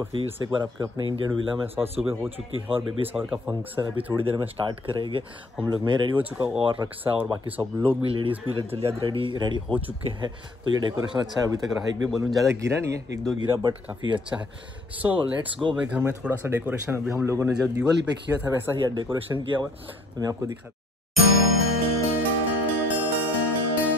चुका फिर से एक बार आपके अपने इंडियन विला में सौ सुबह हो चुकी है और बेबी शॉवर का फ़ंक्शन अभी थोड़ी देर में स्टार्ट करेंगे। हम लोग मैं रेडी हो चुका हूँ और रक्षा और बाकी सब लोग भी लेडीज़ भी जल्दी रेडी रेडी हो चुके हैं। तो ये डेकोरेशन अच्छा है, अभी तक रहा एक भी बलून ज़्यादा गिरा नहीं है, एक दो गिरा बट काफ़ी अच्छा है। सो लेट्स गो मैं घर में थोड़ा सा डेकोरेशन अभी हम लोगों ने जब दिवाली पे किया था, वैसा ही डेकोरेशन किया हुआ तो मैं आपको दिखा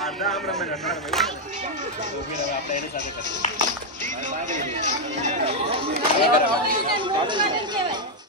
आप आप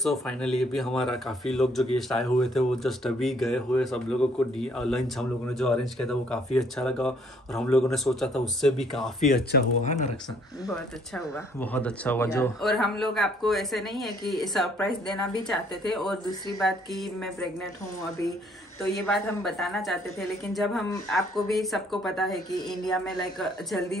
सो फाइनली अभी हमारा काफ़ी लोग जो गेस्ट आए हुए थे वो जस्ट अभी गए हुए सब लोगों को डी लंच हम लोगों ने जो अरेंज किया था वो काफ़ी अच्छा लगा और हम लोगों ने सोचा था उससे भी काफ़ी अच्छा हुआ है ना रक्षा? बहुत अच्छा हुआ। बहुत अच्छा हुआ जो और हम लोग आपको ऐसे नहीं है कि सरप्राइज़ देना भी चाहते थे और दूसरी बात की मैं प्रेग्नेंट हूँ अभी तो ये बात हम बताना चाहते थे लेकिन जब हम आपको भी सबको पता है कि इंडिया में लाइक जल्दी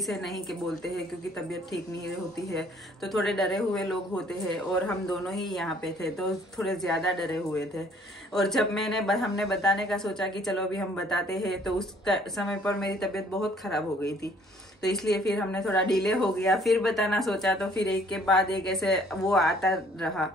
से नहीं के बोलते हैं क्योंकि तबीयत ठीक नहीं होती है तो थोड़े डरे हुए लोग होते हैं और हम दोनों ही यहाँ पे थे तो थोड़े ज़्यादा डरे हुए थे। और जब मैंने हमने बताने का सोचा कि चलो अभी हम बताते हैं तो उस समय पर मेरी तबीयत बहुत ख़राब हो गई थी। तो इसलिए फिर हमने थोड़ा डिले हो गया। फिर बताना सोचा तो फिर एक के बाद एक ऐसे वो आता रहा।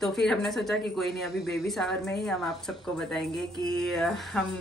तो फिर हमने सोचा कि कोई नहीं अभी बेबी सावर में ही हम आप सबको बताएँगे कि हम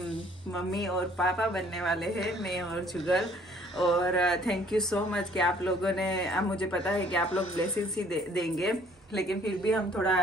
मम्मी और पापा बनने वाले हैं मैं और जुगल और थैंक यू सो मच कि आप लोगों ने अब मुझे पता है कि आप लोग ब्लेसिंग्स ही दे, देंगे। लेकिन फिर भी हम थोड़ा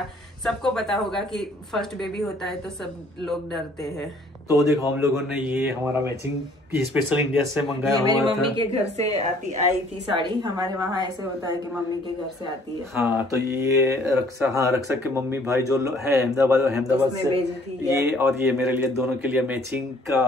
सबको पता होगा कि फ़र्स्ट बेबी होता है तो सब लोग डरते हैं। तो देखो हम लोगों ने ये हमारा मैचिंग स्पेशल इंडिया से मंगाया ये मेरी मम्मी के घर से आती आई थी साड़ी। हमारे वहाँ ऐसे होता है कि मम्मी के घर से आती है। हाँ तो ये रक्षा हाँ रक्षा के मम्मी भाई जो है अहमदाबाद अहमदाबाद से ये और ये मेरे लिए दोनों के लिए मैचिंग का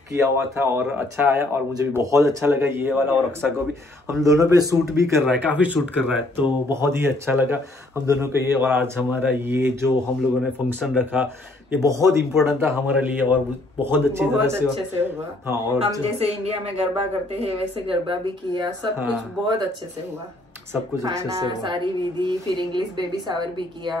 किया हुआ था और अच्छा आया और मुझे भी बहुत अच्छा लगा ये वाला और अक्सा को भी। हम दोनों पे सूट भी कर रहा है काफ़ी सूट कर रहा है तो बहुत ही अच्छा लगा हम दोनों को ये। और आज हमारा ये जो हम लोगों ने फ़ंक्शन रखा ये बहुत इम्पोर्टेंट था हमारे लिए और बहुत अच्छी तरह से अच्छे से हुआ। हाँ और हम जैसे इंडिया में गरबा करते हैं वैसे गरबा भी किया सब हाँ, कुछ बहुत अच्छे से हुआ। सब कुछ अच्छे से हुआ। सारी विधि फिर इंग्लिश बेबी सावर भी किया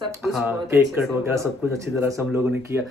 सब कुछ हाँ, केक कट वगैरह सब कुछ अच्छी तरह से हम लोगों ने किया।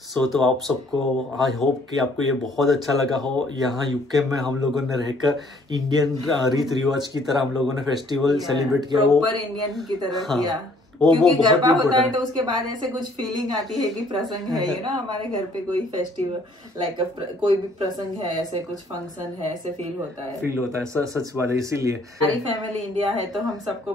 सो so, तो आप सबको आई होप कि आपको ये बहुत अच्छा लगा हो। यहाँ यूके में हम लोगों ने रहकर इंडियन रीत रिवाज की तरह हम लोगों ने फेस्टिवल सेलिब्रेट किया। वो इंडियन की तरह हाँ, किया। वो वो गरबा होता है तो उसके बाद ऐसे कुछ फीलिंग आती है कि प्रसंग है यू ना हमारे घर पे कोई फेस्टिवल लाइक कोई भी प्रसंग है ऐसे कुछ फ़ंक्शन है ऐसे फील होता है। फील होता है सच बात है इसीलिए। हमारी फैमिली इंडिया है तो हम सबको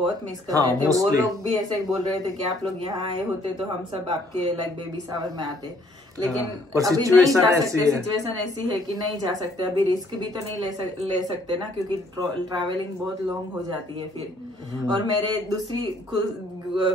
बहुत मिस कर हाँ, रहे थे। वो लोग भी ऐसे बोल रहे थे कि आप लोग यहाँ आए होते तो हम सब आपके लाइक बेबी सावर में आते। लेकिन हाँ, अभी नहीं जा सकते सिचुएशन ऐसी है कि नहीं जा सकते। अभी रिस्क भी तो नहीं ले, सक, ले सकते ना क्योंकि ट्रैवलिंग बहुत लॉन्ग हो जाती है फिर। हम्म। और मेरे दूसरी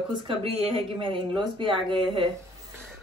खुशखबरी ये है कि मेरे इनलॉस भी आ गए हैं।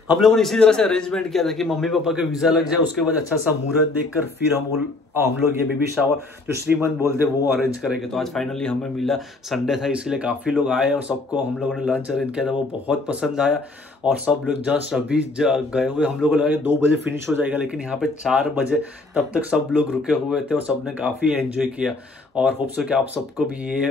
हम लोगों ने इसी तरह से अरेंजमेंट किया था कि मम्मी पापा के वीज़ा लग जाए उसके बाद अच्छा सा मुहूर्त देखकर फिर हम हम लोग ये बेबी शावर जो श्रीमंत बोलते वो अरेंज करेंगे। तो आज फाइनली हमें मिला संडे था इसलिए काफ़ी लोग आए और सबको हम लोगों ने लंच अरेंज किया था वो बहुत पसंद आया। और सब लोग जस्ट अभी गए हुए हम लोग को लगा दो बजे फिनिश हो जाएगा लेकिन यहाँ पे चार बजे तब तक सब लोग रुके हुए थे और सबने काफ़ी एंजॉय किया। और होप सो कि आप सबको भी ये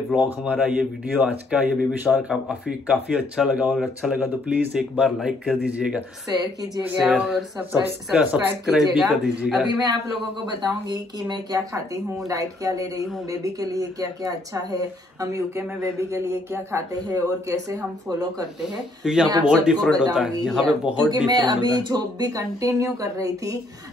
व्लॉग हमारा ये वीडियो आज का ये बेबी शार काफ़ी काफ़ी अच्छा लगा। और अच्छा लगा तो प्लीज़ एक बार लाइक कर दीजिएगा। शेयर कीजिएगा और सब्सक्राइब भी कर दीजिएगा। अभी मैं आप लोगों को बताऊँगी कि मैं क्या खाती हूँ डाइट क्या ले रही हूँ बेबी के लिए क्या क्या अच्छा है हम यूके में बेबी के लिए क्या खाते हैं और कैसे हम फॉलो करते हैं क्योंकि यहाँ पे बहुत डिफरेंट होता है। यहाँ पे बहुत क्योंकि मैं अभी जॉब भी कंटिन्यू कर रही थी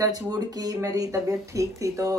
टच वुड की मेरी तबीयत ठीक थी तो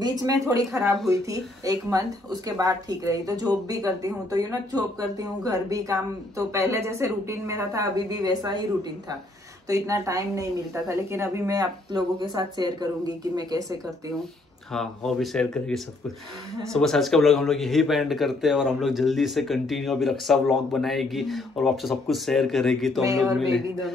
बीच में थोड़ी खराब हुई थी एक मंथ उसके बाद ठीक रही। तो जॉब भी करती हूँ तो यू नो जॉब करती हूँ घर भी काम तो पहले जैसे रूटीन मेरा था अभी भी वैसा ही रूटीन था। तो इतना टाइम नहीं मिलता था लेकिन अभी मैं आप लोगों के साथ शेयर करूँगी कि मैं कैसे करती हूँ। हाँ भी शेयर करेगी सब कुछ। सो बस आज का ब्लॉग हम लोग यही पे एंड करते हैं और हम लोग जल्दी से कंटिन्यू अभी रक्षा ब्लॉग बनाएगी और आपसे सब कुछ शेयर करेगी तो हम लोग मिले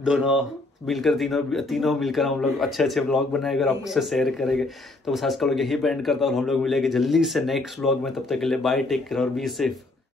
दोनों। मिलकर तीनों तीनों मिलकर हम लोग अच्छे अच्छे ब्लॉग बनाएँगे और आपसे शेयर करेंगे। तो बस आज का लोग यही पे एंड करता है और हम लोग मिलेंगे जल्दी से नेक्स्ट ब्लॉग में। तब तक के लिए बाय टेक केयर और बी सेफ़